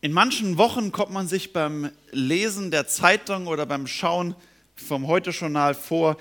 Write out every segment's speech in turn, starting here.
In manchen Wochen kommt man sich beim Lesen der Zeitung oder beim Schauen vom Heute-Journal vor,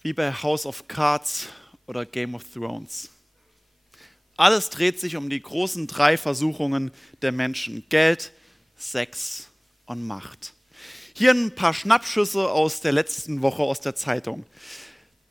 wie bei House of Cards oder Game of Thrones. Alles dreht sich um die großen drei Versuchungen der Menschen. Geld, Sex und Macht. Hier ein paar Schnappschüsse aus der letzten Woche aus der Zeitung.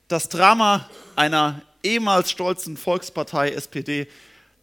Das Drama einer ehemals stolzen Volkspartei SPD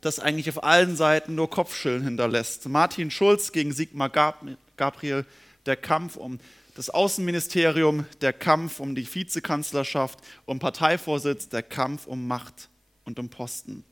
das eigentlich auf allen Seiten nur Kopfschillen hinterlässt. Martin Schulz gegen Sigmar Gabriel, der Kampf um das Außenministerium, der Kampf um die Vizekanzlerschaft, um Parteivorsitz, der Kampf um Macht und um Posten.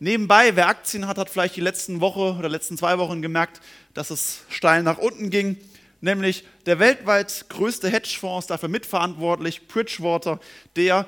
Nebenbei, wer Aktien hat, hat vielleicht die letzten Woche oder letzten zwei Wochen gemerkt, dass es steil nach unten ging. Nämlich der weltweit größte Hedgefonds dafür mitverantwortlich, Bridgewater, der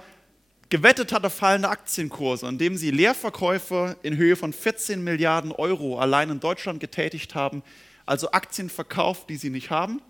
gewettet hat auf fallende Aktienkurse, indem sie Leerverkäufe in Höhe von 14 Milliarden Euro allein in Deutschland getätigt haben, also Aktien verkauft, die sie nicht haben,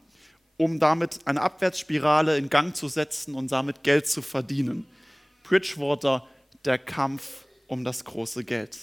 um damit eine Abwärtsspirale in Gang zu setzen und damit Geld zu verdienen. Bridgewater, der Kampf um das große Geld.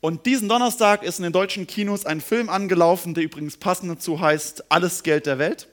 Und diesen Donnerstag ist in den deutschen Kinos ein Film angelaufen, der übrigens passend dazu heißt Alles Geld der Welt.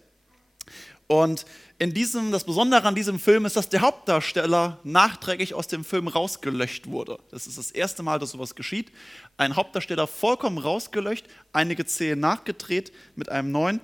Und in diesem, das Besondere an diesem Film ist, dass der Hauptdarsteller nachträglich aus dem Film rausgelöscht wurde. Das ist das erste Mal, dass sowas geschieht. Ein Hauptdarsteller vollkommen rausgelöscht, einige Szenen nachgedreht mit einem neuen.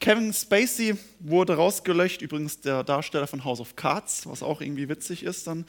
Kevin Spacey wurde rausgelöscht, übrigens der Darsteller von House of Cards, was auch irgendwie witzig ist dann.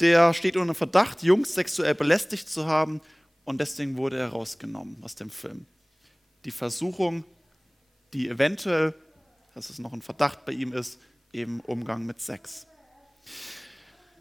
Der steht unter Verdacht, Jungs sexuell belästigt zu haben und deswegen wurde er rausgenommen aus dem Film. Die Versuchung, die eventuell dass es noch ein Verdacht bei ihm ist, eben Umgang mit Sex.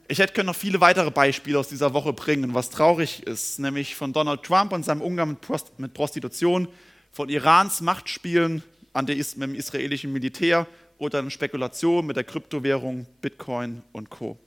Ich hätte können noch viele weitere Beispiele aus dieser Woche bringen, was traurig ist, nämlich von Donald Trump und seinem Umgang mit Prostitution, von Irans Machtspielen an der, mit dem israelischen Militär oder den Spekulationen mit der Kryptowährung Bitcoin und Co.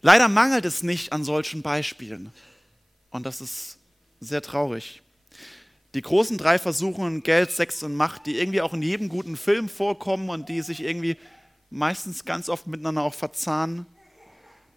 Leider mangelt es nicht an solchen Beispielen und das ist sehr traurig. Die großen drei Versuchungen, Geld, Sex und Macht, die irgendwie auch in jedem guten Film vorkommen und die sich irgendwie meistens ganz oft miteinander auch verzahnen,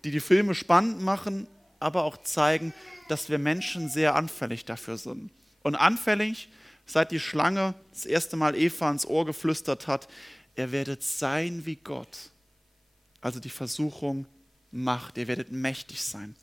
die die Filme spannend machen, aber auch zeigen, dass wir Menschen sehr anfällig dafür sind. Und anfällig, seit die Schlange das erste Mal Eva ins Ohr geflüstert hat, ihr werdet sein wie Gott. Also die Versuchung Macht, ihr werdet mächtig sein.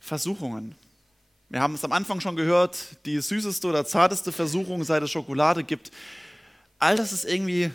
Versuchungen. Wir haben es am Anfang schon gehört, die süßeste oder zarteste Versuchung, seit es Schokolade gibt. All das ist irgendwie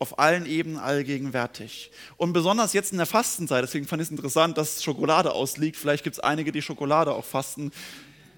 auf allen Ebenen allgegenwärtig. Und besonders jetzt in der Fastenzeit, deswegen fand ich es interessant, dass Schokolade ausliegt. Vielleicht gibt es einige, die Schokolade auch fasten.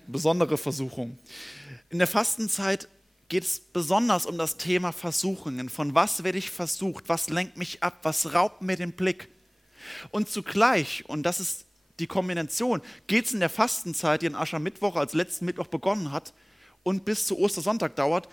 Besondere Versuchung. In der Fastenzeit geht es besonders um das Thema Versuchungen. Von was werde ich versucht? Was lenkt mich ab? Was raubt mir den Blick? Und zugleich, und das ist die Kombination, geht es in der Fastenzeit, die an Aschermittwoch als letzten Mittwoch begonnen hat und bis zu Ostersonntag dauert,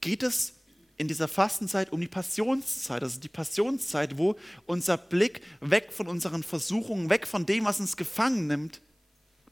geht es in dieser Fastenzeit um die Passionszeit. Das ist die Passionszeit, wo unser Blick weg von unseren Versuchungen, weg von dem, was uns gefangen nimmt,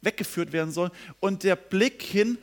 weggeführt werden soll und der Blick hin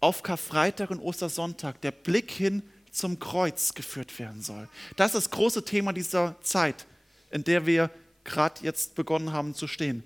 auf Karfreitag und Ostersonntag, der Blick hin zum Kreuz geführt werden soll. Das ist das große Thema dieser Zeit, in der wir gerade jetzt begonnen haben zu stehen.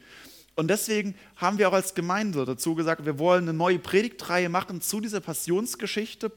Und deswegen haben wir auch als Gemeinde dazu gesagt, wir wollen eine neue Predigtreihe machen zu dieser Passionsgeschichte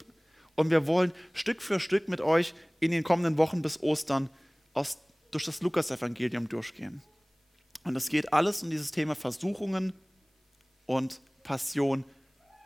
und wir wollen Stück für Stück mit euch in den kommenden Wochen bis Ostern aus, durch das Lukasevangelium durchgehen. Und es geht alles um dieses Thema Versuchungen und Passion.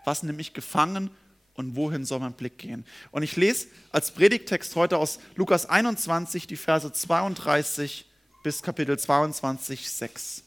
Was nimmt mich gefangen und wohin soll mein Blick gehen? Und ich lese als Predigtext heute aus Lukas 21 die Verse 32 bis Kapitel 22, 6.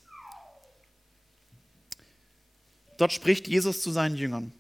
Dort spricht Jesus zu seinen Jüngern.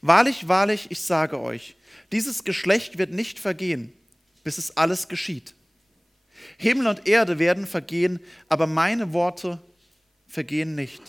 Wahrlich, wahrlich, ich sage euch, dieses Geschlecht wird nicht vergehen, bis es alles geschieht. Himmel und Erde werden vergehen, aber meine Worte vergehen nicht.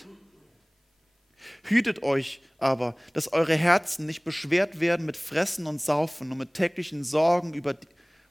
Hütet euch aber, dass eure Herzen nicht beschwert werden mit Fressen und Saufen und mit täglichen Sorgen über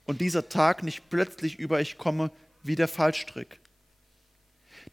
und dieser Tag nicht plötzlich über euch komme wie der Fallstrick.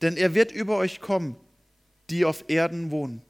Denn er wird über euch kommen, die auf Erden wohnen.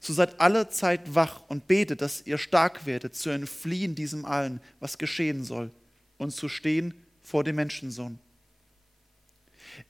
So seid alle Zeit wach und betet, dass ihr stark werdet, zu entfliehen diesem allen, was geschehen soll, und zu stehen vor dem Menschensohn.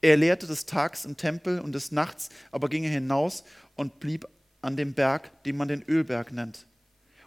Er lehrte des Tags im Tempel und des Nachts, aber ging er hinaus und blieb an dem Berg, den man den Ölberg nennt.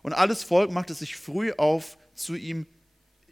Und alles Volk machte sich früh auf, zu ihm,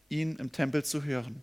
ihn im Tempel zu hören.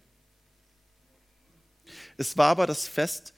Es war aber das Fest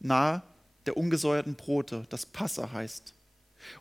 nahe der ungesäuerten Brote, das Passa heißt.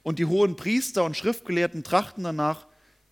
Und die hohen Priester und Schriftgelehrten trachten danach,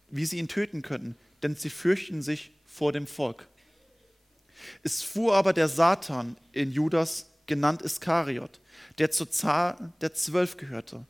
wie sie ihn töten könnten, denn sie fürchten sich vor dem Volk. Es fuhr aber der Satan in Judas, genannt Iskariot, der zur Zahl der Zwölf gehörte.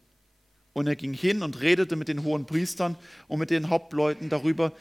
Und er ging hin und redete mit den hohen Priestern und mit den Hauptleuten darüber,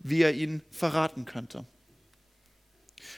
wie er ihn verraten könnte.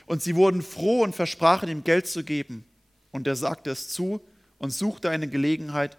Und sie wurden froh und versprachen ihm Geld zu geben. Und er sagte es zu und suchte eine Gelegenheit,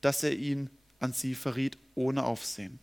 dass er ihn an sie verriet, ohne Aufsehen.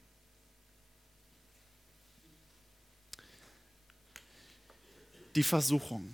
Die Versuchung.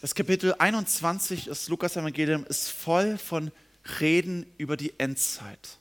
Das Kapitel 21 des Lukas-Evangelium ist voll von Reden über die Endzeit.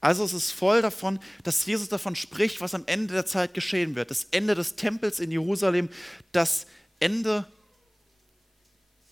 Also es ist voll davon, dass Jesus davon spricht, was am Ende der Zeit geschehen wird. Das Ende des Tempels in Jerusalem, das Ende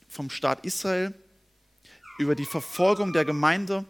vom Staat Israel, über die Verfolgung der Gemeinde,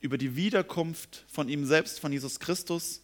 über die Wiederkunft von ihm selbst, von Jesus Christus.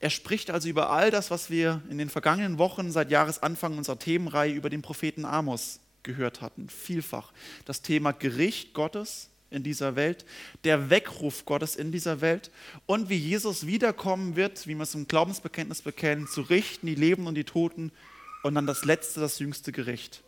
Er spricht also über all das, was wir in den vergangenen Wochen seit Jahresanfang unserer Themenreihe über den Propheten Amos gehört hatten. Vielfach. Das Thema Gericht Gottes in dieser Welt, der Weckruf Gottes in dieser Welt und wie Jesus wiederkommen wird, wie wir es im Glaubensbekenntnis bekennen, zu richten die Leben und die Toten und dann das letzte, das jüngste Gericht.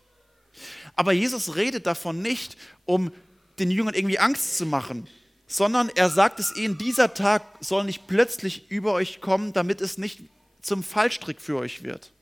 Aber Jesus redet davon nicht, um den Jüngern irgendwie Angst zu machen, sondern er sagt es ihnen, dieser Tag soll nicht plötzlich über euch kommen, damit es nicht zum Fallstrick für euch wird.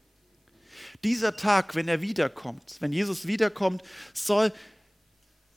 Dieser Tag, wenn er wiederkommt, wenn Jesus wiederkommt, soll,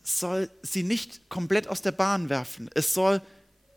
soll sie nicht komplett aus der Bahn werfen. Es soll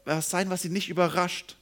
was sein, was sie nicht überrascht,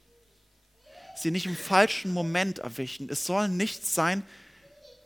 sie nicht im falschen Moment erwischen. Es soll nichts sein,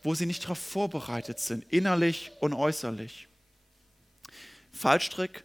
wo sie nicht darauf vorbereitet sind, innerlich und äußerlich. Fallstrick,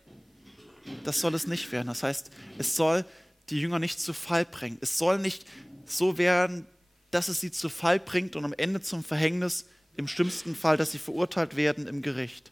das soll es nicht werden. Das heißt, es soll die Jünger nicht zu Fall bringen. Es soll nicht so werden, dass es sie zu Fall bringt und am Ende zum Verhängnis, im schlimmsten Fall, dass sie verurteilt werden im Gericht.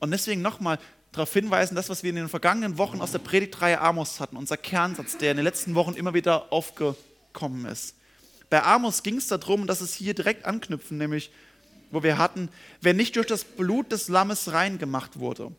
Und deswegen nochmal darauf hinweisen, das, was wir in den vergangenen Wochen aus der Predigtreihe Amos hatten, unser Kernsatz, der in den letzten Wochen immer wieder aufgekommen ist. Bei Amos ging es darum, dass es hier direkt anknüpfen, nämlich wo wir hatten, wer nicht durch das Blut des Lammes rein gemacht wurde,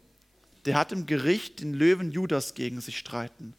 der hat im Gericht den Löwen Judas gegen sich streiten.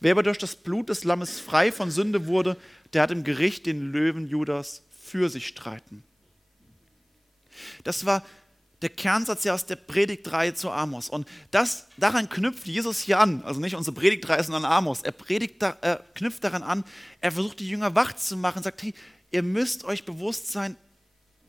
Wer aber durch das Blut des Lammes frei von Sünde wurde, der hat im Gericht den Löwen Judas für sich streiten. Das war der Kernsatz ja aus der Predigtreihe zu Amos. Und das, daran knüpft Jesus hier an. Also nicht unsere Predigtreihe, sondern Amos. Er, predigt, er knüpft daran an, er versucht die Jünger wach zu machen, sagt, hey, ihr müsst euch bewusst sein,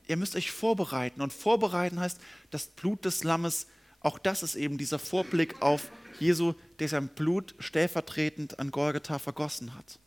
ihr müsst euch vorbereiten. Und vorbereiten heißt, das Blut des Lammes, auch das ist eben dieser Vorblick auf Jesu, der sein Blut stellvertretend an Golgatha vergossen hat.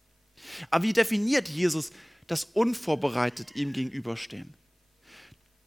Aber wie definiert Jesus das unvorbereitet ihm gegenüberstehen?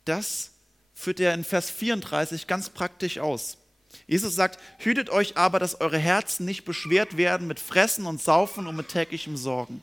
Das führt er in Vers 34 ganz praktisch aus. Jesus sagt, hütet euch aber, dass eure Herzen nicht beschwert werden mit Fressen und Saufen und mit täglichem Sorgen.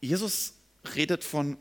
Jesus redet von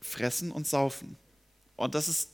Fressen und Saufen. Und das ist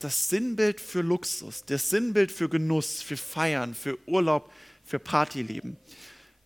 das Sinnbild für Luxus, das Sinnbild für Genuss, für Feiern, für Urlaub, für Partyleben.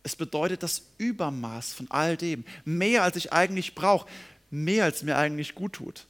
Es bedeutet das Übermaß von all dem. Mehr als ich eigentlich brauche, mehr als mir eigentlich gut tut.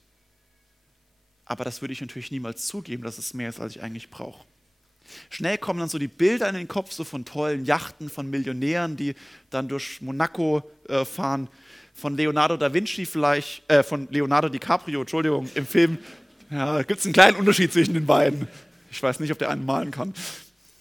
Aber das würde ich natürlich niemals zugeben, dass es mehr ist, als ich eigentlich brauche. Schnell kommen dann so die Bilder in den Kopf, so von tollen Yachten, von Millionären, die dann durch Monaco äh, fahren, von Leonardo da Vinci vielleicht, äh, von Leonardo DiCaprio, Entschuldigung, im Film. Ja, gibt es einen kleinen Unterschied zwischen den beiden. Ich weiß nicht, ob der einen malen kann.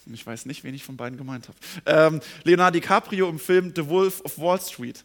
Ich weiß nicht, wen ich von beiden gemeint habe. Ähm, Leonardo DiCaprio im Film The Wolf of Wall Street.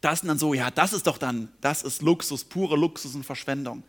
Das sind dann so, ja, das ist doch dann, das ist Luxus, pure Luxus und Verschwendung.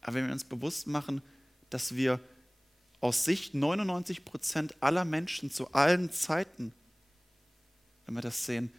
Aber wenn wir uns bewusst machen, dass wir aus Sicht 99 Prozent aller Menschen zu allen Zeiten, wenn wir das sehen,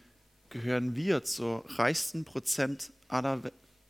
gehören wir zur reichsten Prozent aller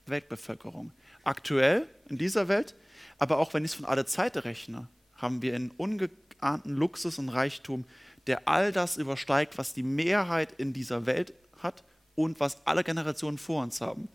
Weltbevölkerung. Aktuell in dieser Welt, aber auch wenn ich es von aller Zeiten rechne, haben wir einen ungeahnten Luxus und Reichtum, der all das übersteigt, was die Mehrheit in dieser Welt hat und was alle Generationen vor uns haben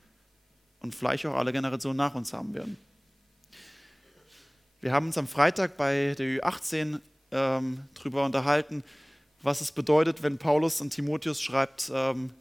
und vielleicht auch alle Generationen nach uns haben werden. Wir haben uns am Freitag bei der Ü18 ähm, darüber unterhalten, was es bedeutet, wenn Paulus an Timotheus schreibt, ähm,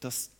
dass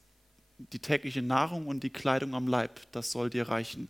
die tägliche Nahrung und die Kleidung am Leib, das soll dir reichen.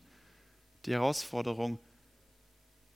Die Herausforderung,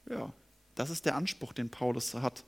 ja, das ist der Anspruch, den Paulus hat.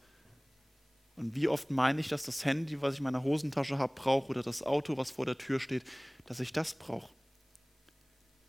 Und wie oft meine ich, dass das Handy, was ich in meiner Hosentasche habe, brauche oder das Auto, was vor der Tür steht, dass ich das brauche.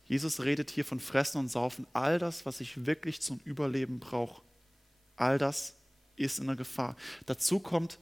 Jesus redet hier von Fressen und Saufen. All das, was ich wirklich zum Überleben brauche, all das ist in der Gefahr. Dazu kommt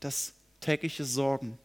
das tägliche Sorgen.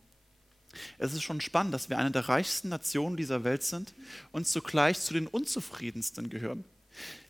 Es ist schon spannend, dass wir eine der reichsten Nationen dieser Welt sind und zugleich zu den unzufriedensten gehören.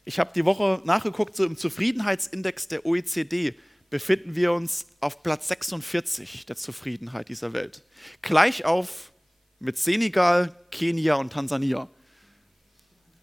Ich habe die Woche nachgeguckt, so im Zufriedenheitsindex der OECD befinden wir uns auf Platz 46 der Zufriedenheit dieser Welt. Gleich auf mit Senegal, Kenia und Tansania.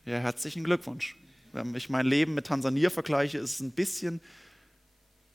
Ja, herzlichen Glückwunsch. Wenn ich mein Leben mit Tansania vergleiche, ist es ein bisschen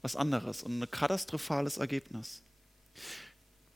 was anderes und ein katastrophales Ergebnis.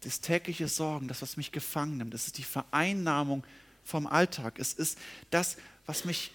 Das tägliche Sorgen, das, was mich gefangen nimmt, das ist die Vereinnahmung vom Alltag. Es ist das, was, mich,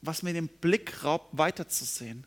was mir den Blick raubt, weiterzusehen.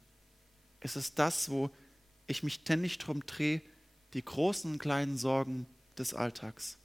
Es ist das, wo ich mich ständig darum drehe, die großen und kleinen Sorgen des Alltags.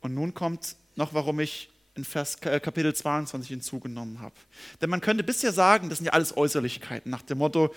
Und nun kommt noch, warum ich in Vers, äh, Kapitel 22 hinzugenommen habe. Denn man könnte bisher sagen, das sind ja alles Äußerlichkeiten nach dem Motto,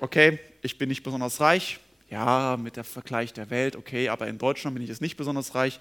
okay, ich bin nicht besonders reich, ja, mit der Vergleich der Welt, okay, aber in Deutschland bin ich jetzt nicht besonders reich.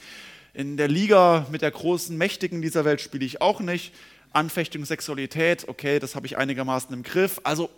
In der Liga mit der großen Mächtigen dieser Welt spiele ich auch nicht. Anfechtung, Sexualität, okay, das habe ich einigermaßen im Griff. Also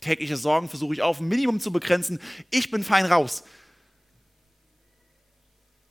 tägliche Sorgen versuche ich auf ein Minimum zu begrenzen. Ich bin fein raus.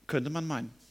Könnte man meinen.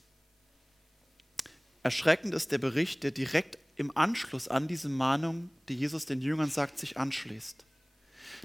Erschreckend ist der Bericht, der direkt im Anschluss an diese Mahnung, die Jesus den Jüngern sagt, sich anschließt.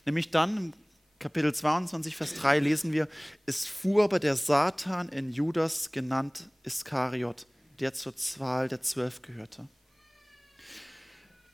Nämlich dann im Kapitel 22, Vers 3 lesen wir, es fuhr aber der Satan in Judas, genannt Iskariot, der zur Zahl der Zwölf gehörte.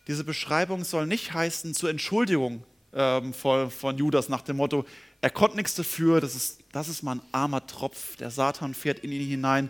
Diese Beschreibung soll nicht heißen zur Entschuldigung ähm, von, von Judas nach dem Motto, er konnte nichts dafür, das ist, das ist mal ein armer Tropf, der Satan fährt in ihn hinein.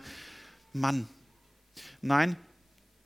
Mann. Nein,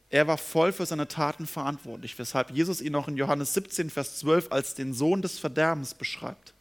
er war voll für seine Taten verantwortlich, weshalb Jesus ihn auch in Johannes 17, Vers 12 als den Sohn des Verderbens beschreibt.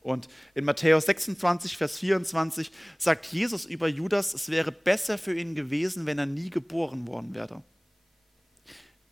Und in Matthäus 26, Vers 24 sagt Jesus über Judas, es wäre besser für ihn gewesen, wenn er nie geboren worden wäre.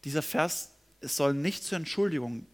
Dieser Vers es soll nicht zur Entschuldigung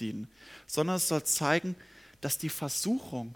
dienen, sondern es soll zeigen, dass die Versuchung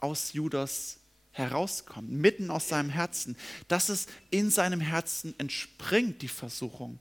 aus Judas herauskommt, mitten aus seinem Herzen, dass es in seinem Herzen entspringt, die Versuchung.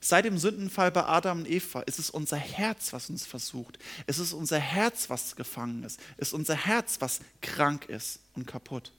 Seit dem Sündenfall bei Adam und Eva ist es unser Herz, was uns versucht. Es ist unser Herz, was gefangen ist. Es ist unser Herz, was krank ist und kaputt.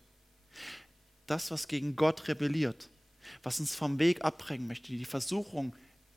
Das, was gegen Gott rebelliert, was uns vom Weg abbringen möchte, die Versuchung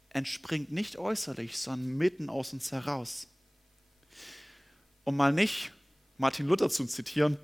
entspringt nicht äußerlich, sondern mitten aus uns heraus. Um mal nicht Martin Luther zu zitieren,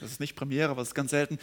das ist nicht Premiere, aber das ist ganz selten,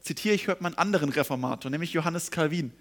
zitiere ich heute mal einen anderen Reformator, nämlich Johannes Calvin,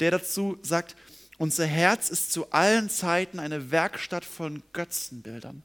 der dazu sagt, unser Herz ist zu allen Zeiten eine Werkstatt von Götzenbildern.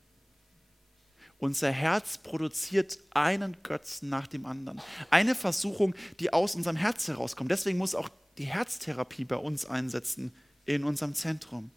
Unser Herz produziert einen Götzen nach dem anderen. Eine Versuchung, die aus unserem Herz herauskommt. Deswegen muss auch die Herztherapie bei uns einsetzen in unserem Zentrum.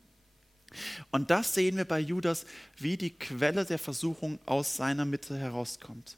Und das sehen wir bei Judas, wie die Quelle der Versuchung aus seiner Mitte herauskommt.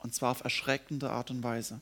Und zwar auf erschreckende Art und Weise.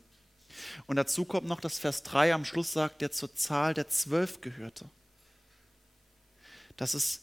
Und dazu kommt noch, dass Vers 3 am Schluss sagt, der zur Zahl der Zwölf gehörte. Das ist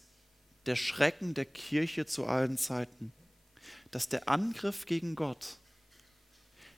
der Schrecken der Kirche zu allen Zeiten. Dass der Angriff gegen Gott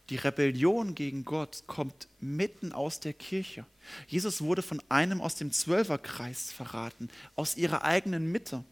die Rebellion gegen Gott kommt mitten aus der Kirche. Jesus wurde von einem aus dem Zwölferkreis verraten, aus ihrer eigenen Mitte.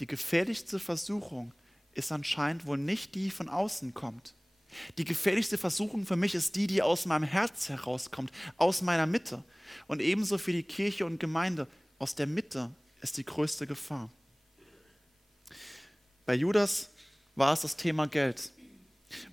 Die gefährlichste Versuchung ist anscheinend wohl nicht die, die von außen kommt. Die gefährlichste Versuchung für mich ist die, die aus meinem Herz herauskommt, aus meiner Mitte. Und ebenso für die Kirche und Gemeinde, aus der Mitte ist die größte Gefahr. Bei Judas war es das Thema Geld.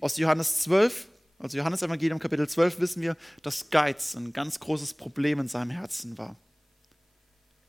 Aus Johannes 12, also Johannes Evangelium Kapitel 12, wissen wir, dass Geiz ein ganz großes Problem in seinem Herzen war.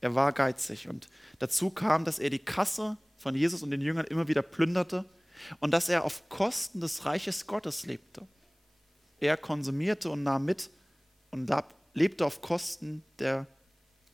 Er war geizig und dazu kam, dass er die Kasse von Jesus und den Jüngern immer wieder plünderte und dass er auf Kosten des Reiches Gottes lebte. Er konsumierte und nahm mit und lebte auf Kosten der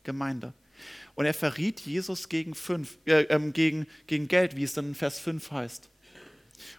Gemeinde. Und er verriet Jesus gegen, fünf, äh, ähm, gegen, gegen Geld, wie es dann in Vers 5 heißt.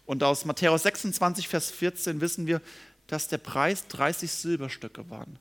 Und aus Matthäus 26, Vers 14 wissen wir, dass der Preis 30 Silberstücke waren.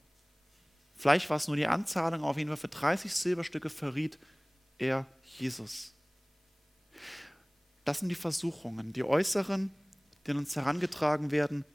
Vielleicht war es nur die Anzahlung, auf jeden Fall für 30 Silberstücke verriet er Jesus. Das sind die Versuchungen, die äußeren, die an uns herangetragen werden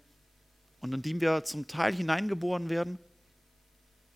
und in die wir zum Teil hineingeboren werden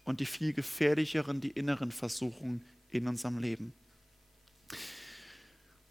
und die viel gefährlicheren, die inneren Versuchungen in unserem Leben.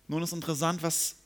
Nun ist interessant, was,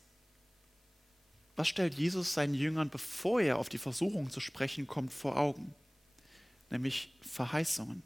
was stellt Jesus seinen Jüngern, bevor er auf die Versuchung zu sprechen kommt, vor Augen? Nämlich Verheißungen.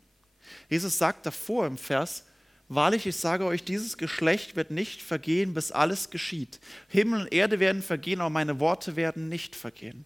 Jesus sagt davor im Vers, Wahrlich, ich sage euch, dieses Geschlecht wird nicht vergehen, bis alles geschieht. Himmel und Erde werden vergehen, aber meine Worte werden nicht vergehen.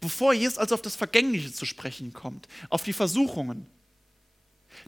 Bevor Jesus also auf das Vergängliche zu sprechen kommt, auf die Versuchungen,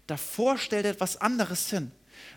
davor stellt er etwas anderes hin.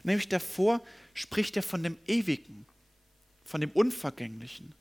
Nämlich davor spricht er von dem Ewigen, von dem Unvergänglichen,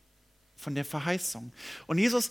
von der Verheißung. Und Jesus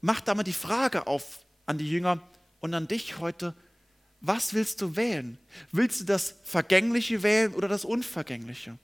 macht damit die Frage auf an die Jünger und an dich heute, was willst du wählen? Willst du das Vergängliche wählen oder das Unvergängliche?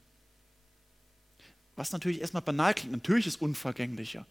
Was natürlich erstmal banal klingt, natürlich ist Unvergängliche.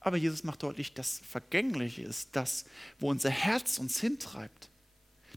Aber Jesus macht deutlich, das Vergängliche ist das, wo unser Herz uns hintreibt.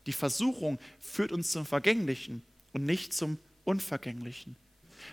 Die Versuchung führt uns zum Vergänglichen und nicht zum Unvergänglichen.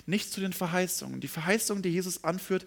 Nicht zu den Verheißungen. Die Verheißungen, die Jesus anführt,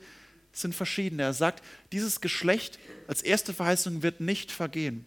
sind verschiedene. Er sagt, dieses Geschlecht als erste Verheißung wird nicht vergehen.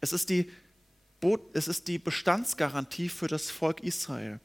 Es ist die es ist die Bestandsgarantie für das Volk Israel.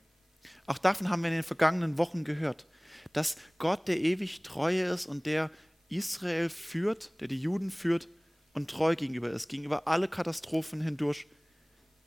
Auch davon haben wir in den vergangenen Wochen gehört, dass Gott der ewig treue ist und der Israel führt, der die Juden führt und treu gegenüber ist, gegenüber alle Katastrophen hindurch,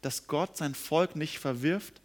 dass Gott sein Volk nicht verwirft,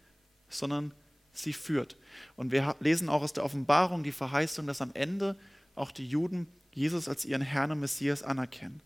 sondern sie führt. Und wir lesen auch aus der Offenbarung die Verheißung, dass am Ende auch die Juden Jesus als ihren Herrn und Messias anerkennen.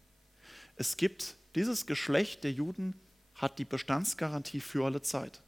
Es gibt dieses Geschlecht der Juden, hat die Bestandsgarantie für alle Zeit.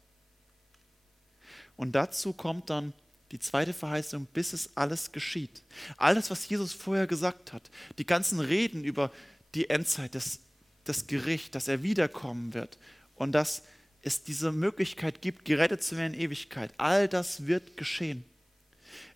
Und dazu kommt dann die zweite Verheißung, bis es alles geschieht. Alles, was Jesus vorher gesagt hat, die ganzen Reden über die Endzeit, das, das Gericht, dass er wiederkommen wird und dass es diese Möglichkeit gibt, gerettet zu werden in Ewigkeit, all das wird geschehen.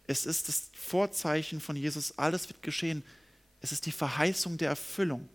Es ist das Vorzeichen von Jesus, alles wird geschehen. Es ist die Verheißung der Erfüllung,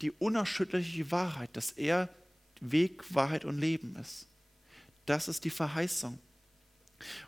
die unerschütterliche Wahrheit, dass er Weg, Wahrheit und Leben ist. Das ist die Verheißung.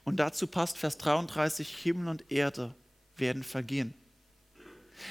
Und dazu passt Vers 33, Himmel und Erde werden vergehen.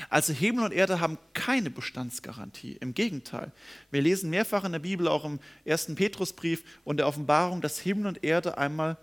Also Himmel und Erde haben keine Bestandsgarantie. Im Gegenteil. Wir lesen mehrfach in der Bibel, auch im ersten Petrusbrief und der Offenbarung, dass Himmel und Erde einmal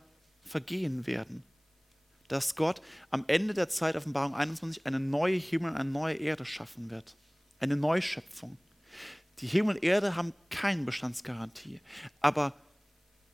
vergehen werden. Dass Gott am Ende der Zeit, Offenbarung 21, eine neue Himmel und eine neue Erde schaffen wird. Eine Neuschöpfung. Die Himmel und Erde haben keine Bestandsgarantie. Aber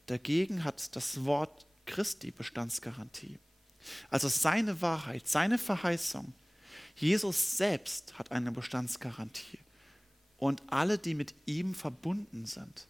dagegen hat das Wort Christi Bestandsgarantie. Also seine Wahrheit, seine Verheißung. Jesus selbst hat eine Bestandsgarantie. Und alle, die mit ihm verbunden sind,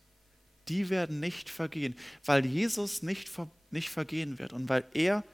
die werden nicht vergehen, weil Jesus nicht, nicht vergehen wird. Und weil er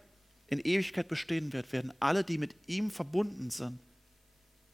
in Ewigkeit bestehen wird, werden alle, die mit ihm verbunden sind,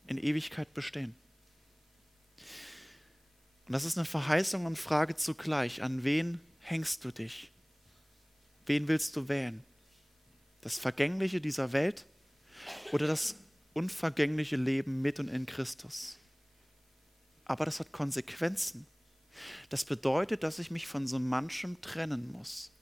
in Ewigkeit bestehen. Und das ist eine Verheißung und Frage zugleich. An wen hängst du dich? Wen willst du wählen? Das Vergängliche dieser Welt oder das unvergängliche Leben mit und in Christus? Aber das hat Konsequenzen. Das bedeutet, dass ich mich von so manchem trennen muss.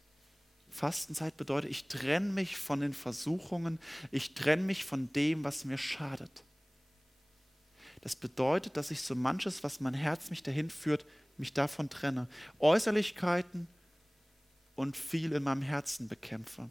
Fastenzeit bedeutet, ich trenne mich von den Versuchungen, ich trenne mich von dem, was mir schadet. Das bedeutet, dass ich so manches, was mein Herz mich dahin führt, mich davon trenne. Äußerlichkeiten und viel in meinem Herzen bekämpfe.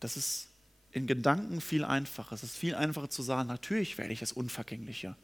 Das ist in Gedanken viel einfacher. Es ist viel einfacher zu sagen, natürlich werde ich das Unvergängliche.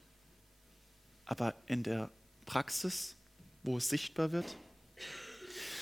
Aber in der Praxis, wo es sichtbar wird,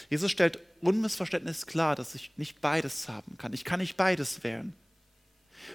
Jesus stellt unmissverständnis klar, dass ich nicht beides haben kann. Ich kann nicht beides wählen.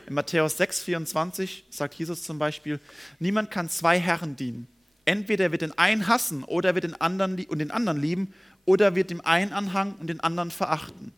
In Matthäus 6, 24 sagt Jesus zum Beispiel, niemand kann zwei Herren dienen. Entweder er wird den einen hassen oder er wird den anderen und den anderen lieben oder wird dem einen anhangen und den anderen verachten.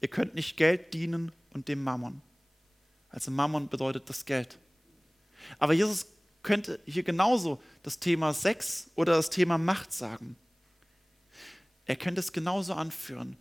Ihr könnt nicht Geld dienen und dem Mammon. Also Mammon bedeutet das Geld. Aber Jesus könnte hier genauso das Thema Sex oder das Thema Macht sagen. Er könnte es genauso anführen.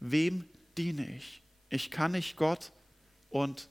Wem diene ich? Ich kann nicht Gott und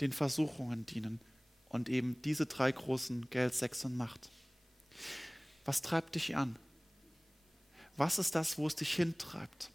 den Versuchungen dienen und eben diese drei großen Geld, Sex und Macht. Was treibt dich an? Was ist das, wo es dich hintreibt?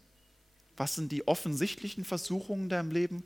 Was sind die offensichtlichen Versuchungen in deinem Leben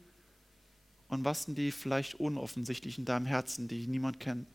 und was sind die vielleicht unoffensichtlichen in deinem Herzen, die niemand kennt?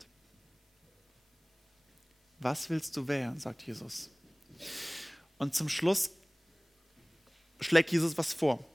Was willst du wählen, sagt Jesus. Und zum Schluss schlägt Jesus was vor.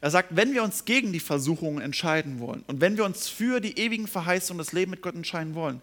Er sagt, wenn wir uns gegen die Versuchungen entscheiden wollen und wenn wir uns für die ewigen Verheißungen des Lebens mit Gott entscheiden wollen,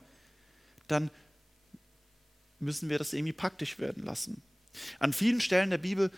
dann müssen wir das irgendwie praktisch werden lassen. An vielen Stellen der Bibel,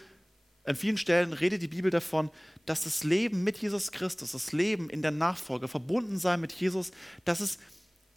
an vielen Stellen redet die Bibel davon, dass das Leben mit Jesus Christus, das Leben in der Nachfolge, verbunden sein mit Jesus, dass es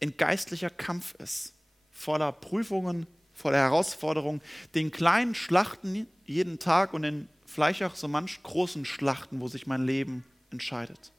ein geistlicher Kampf ist, voller Prüfungen, voller Herausforderungen, den kleinen Schlachten jeden Tag und den vielleicht auch so manch großen Schlachten, wo sich mein Leben entscheidet.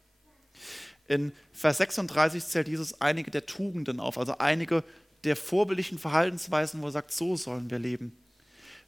In Vers 36 zählt Jesus einige der Tugenden auf, also einige der vorbildlichen Verhaltensweisen, wo er sagt, so sollen wir leben.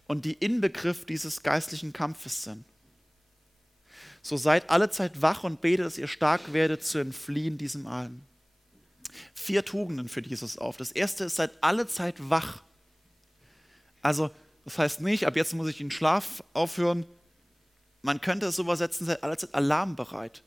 Und die Inbegriff dieses geistlichen Kampfes sind. So seid alle Zeit wach und betet, dass ihr stark werdet zu entfliehen diesem allen. Vier Tugenden für Jesus auf. Das erste ist, seid alle Zeit wach. Also, das heißt nicht, ab jetzt muss ich den Schlaf aufhören. Man könnte es so übersetzen, seid alle Zeit alarmbereit.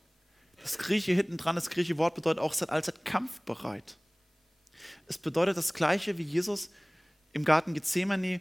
Das Grieche hinten dran, das griechische Wort bedeutet auch, seid alle Zeit kampfbereit. Es bedeutet das Gleiche, wie Jesus im Garten Gethsemane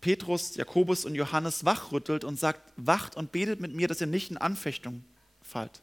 Petrus, Jakobus und Johannes wachrüttelt und sagt, wacht und betet mit mir, dass ihr nicht in Anfechtung fallt.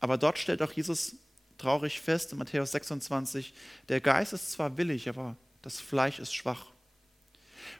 Aber dort stellt auch Jesus traurig fest in Matthäus 26, der Geist ist zwar willig, aber das Fleisch ist schwach.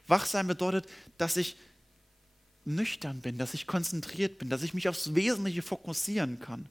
Wachsein bedeutet, dass ich nüchtern bin, dass ich konzentriert bin, dass ich mich aufs Wesentliche fokussieren kann,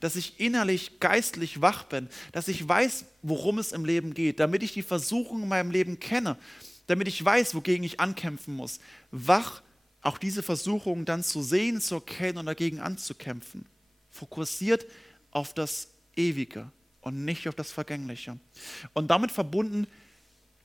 dass ich innerlich, geistlich wach bin, dass ich weiß, worum es im Leben geht, damit ich die Versuchung in meinem Leben kenne, damit ich weiß, wogegen ich ankämpfen muss. Wach, auch diese Versuchungen dann zu sehen, zu erkennen und dagegen anzukämpfen. Fokussiert auf das Ewige und nicht auf das Vergängliche. Und damit verbunden,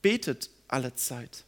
betet alle Zeit.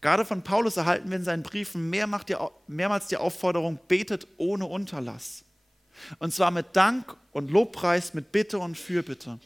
Gerade von Paulus erhalten wir in seinen Briefen mehrmals die Aufforderung, betet ohne Unterlass. Und zwar mit Dank und Lobpreis, mit Bitte und Fürbitte.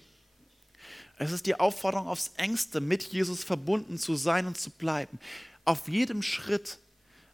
Es ist die Aufforderung aufs engste, mit Jesus verbunden zu sein und zu bleiben. Auf jedem Schritt,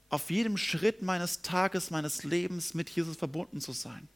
auf jedem Schritt meines Tages, meines Lebens mit Jesus verbunden zu sein.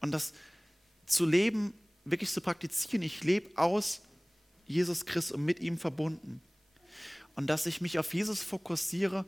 Und das zu leben, wirklich zu praktizieren. Ich lebe aus Jesus Christus und mit ihm verbunden. Und dass ich mich auf Jesus fokussiere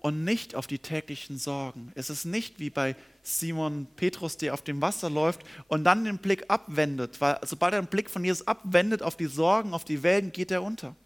und nicht auf die täglichen Sorgen. Es ist nicht wie bei Simon Petrus, der auf dem Wasser läuft und dann den Blick abwendet, weil sobald er den Blick von Jesus abwendet auf die Sorgen, auf die Wellen, geht er unter.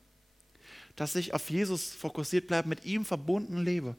Dass ich auf Jesus fokussiert bleibe, mit ihm verbunden lebe.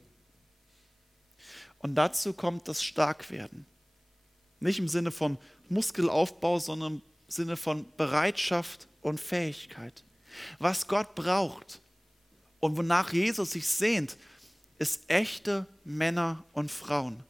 Und dazu kommt das Starkwerden. Nicht im Sinne von Muskelaufbau, sondern im Sinne von Bereitschaft und Fähigkeit. Was Gott braucht und wonach Jesus sich sehnt, ist echte Männer und Frauen.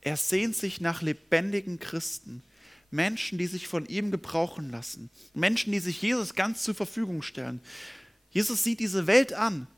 Er sehnt sich nach lebendigen Christen, Menschen, die sich von ihm gebrauchen lassen, Menschen, die sich Jesus ganz zur Verfügung stellen. Jesus sieht diese Welt an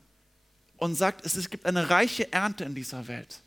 und sagt, es gibt eine reiche Ernte in dieser Welt.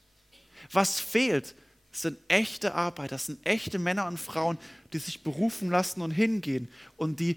Was fehlt, sind echte Arbeiter, sind echte Männer und Frauen, die sich berufen lassen und hingehen und die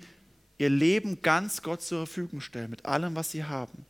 ihr Leben ganz Gott zur Verfügung stellen, mit allem, was sie haben.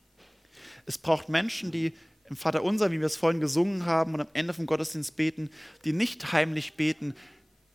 Es braucht Menschen, die im Vater Unser, wie wir es vorhin gesungen haben und am Ende vom Gottesdienst beten, die nicht heimlich beten,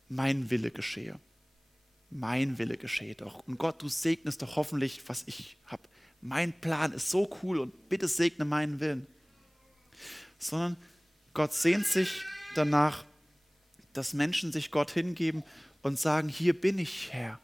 mein Wille geschehe. Mein Wille geschehe doch. Und Gott, du segnest doch hoffentlich, was ich habe. Mein Plan ist so cool und bitte segne meinen Willen. Sondern Gott sehnt sich danach, dass Menschen sich Gott hingeben und sagen, hier bin ich Herr,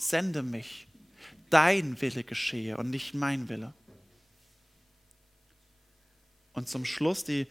sende mich, dein Wille geschehe und nicht mein Wille. Und zum Schluss die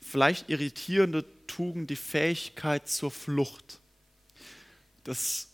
vielleicht irritierende Tugend, die Fähigkeit zur Flucht. Das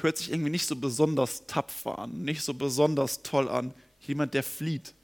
hört sich irgendwie nicht so besonders tapfer an, nicht so besonders toll an. Jemand, der flieht.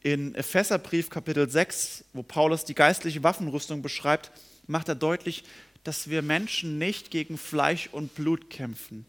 In Epheserbrief Kapitel 6, wo Paulus die geistliche Waffenrüstung beschreibt, macht er deutlich, dass wir Menschen nicht gegen Fleisch und Blut kämpfen.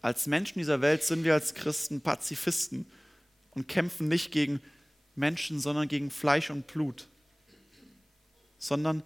als Menschen dieser Welt sind wir als Christen Pazifisten und kämpfen nicht gegen Menschen, sondern gegen Fleisch und Blut. Sondern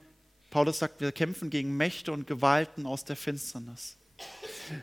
Paulus sagt, wir kämpfen gegen Mächte und Gewalten aus der Finsternis.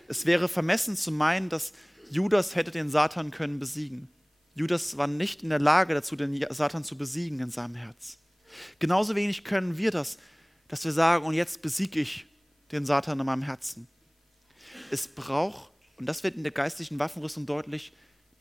Es wäre vermessen zu meinen, dass Judas hätte den Satan können besiegen. Judas war nicht in der Lage dazu, den Satan zu besiegen in seinem Herz. Genauso wenig können wir das, dass wir sagen, und jetzt besiege ich den Satan in meinem Herzen. Es braucht, und das wird in der geistlichen Waffenrüstung deutlich,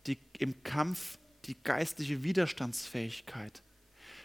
die, im Kampf die geistliche Widerstandsfähigkeit.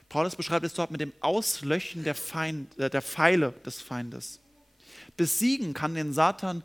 Paulus beschreibt es dort mit dem Auslöschen der, Feind, äh, der Pfeile des Feindes. Besiegen kann den Satan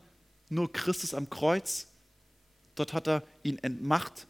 nur Christus am Kreuz. Dort hat er ihn entmacht.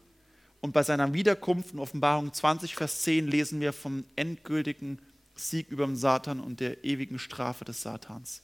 Und bei seiner Wiederkunft in Offenbarung 20, Vers 10 lesen wir vom endgültigen Sieg über den Satan und der ewigen Strafe des Satans.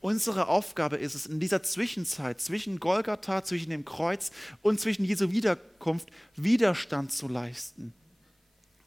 Unsere Aufgabe ist es, in dieser Zwischenzeit zwischen Golgatha, zwischen dem Kreuz und zwischen Jesu Wiederkunft Widerstand zu leisten.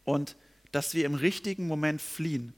Und dass wir im richtigen Moment fliehen.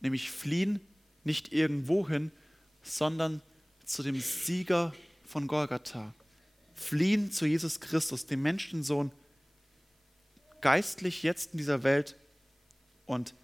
Nämlich fliehen nicht irgendwohin, sondern zu dem Sieger von Golgatha. Fliehen zu Jesus Christus, dem Menschensohn, geistlich jetzt in dieser Welt und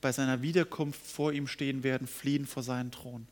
bei seiner Wiederkunft vor ihm stehen werden, fliehen vor seinen Thron.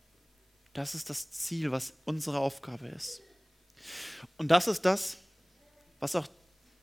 Das ist das Ziel, was unsere Aufgabe ist. Und das ist das, was auch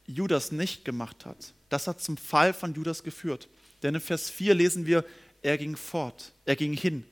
Judas nicht gemacht hat. Das hat zum Fall von Judas geführt. Denn in Vers 4 lesen wir, er ging fort, er ging hin.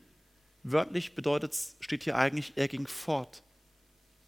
Wörtlich bedeutet, steht hier eigentlich, er ging fort.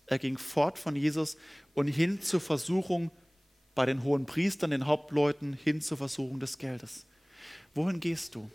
Er ging fort von Jesus und hin zur Versuchung bei den hohen Priestern, den Hauptleuten, hin zur Versuchung des Geldes. Wohin gehst du?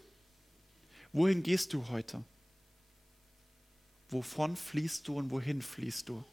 Wohin gehst du heute? Wovon fließt du und wohin fließt du?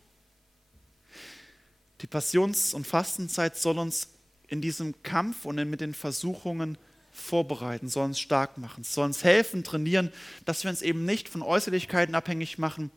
Die Passions- und Fastenzeit soll uns in diesem Kampf und mit den Versuchungen vorbereiten, soll uns stark machen, soll uns helfen, trainieren, dass wir uns eben nicht von Äußerlichkeiten abhängig machen,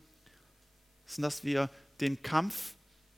sondern dass wir den Kampf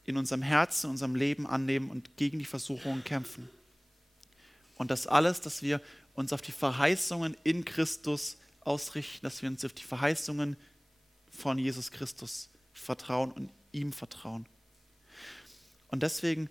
in unserem Herzen, in unserem Leben annehmen und gegen die Versuchungen kämpfen. Und das alles, dass wir uns auf die Verheißungen in Christus ausrichten, dass wir uns auf die Verheißungen von Jesus Christus vertrauen und ihm vertrauen. Und deswegen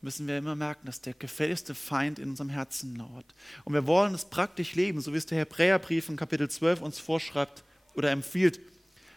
müssen wir immer merken, dass der gefälligste Feind in unserem Herzen lauert. Und wir wollen es praktisch leben, so wie es der Hebräerbrief in Kapitel 12 uns vorschreibt oder empfiehlt.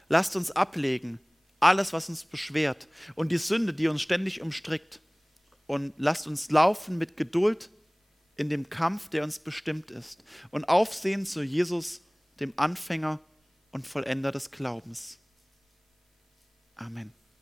Lasst uns ablegen alles, was uns beschwert und die Sünde, die uns ständig umstrickt. Und lasst uns laufen mit Geduld in dem Kampf, der uns bestimmt ist. Und aufsehen zu Jesus, dem Anfänger und Vollender des Glaubens. Amen.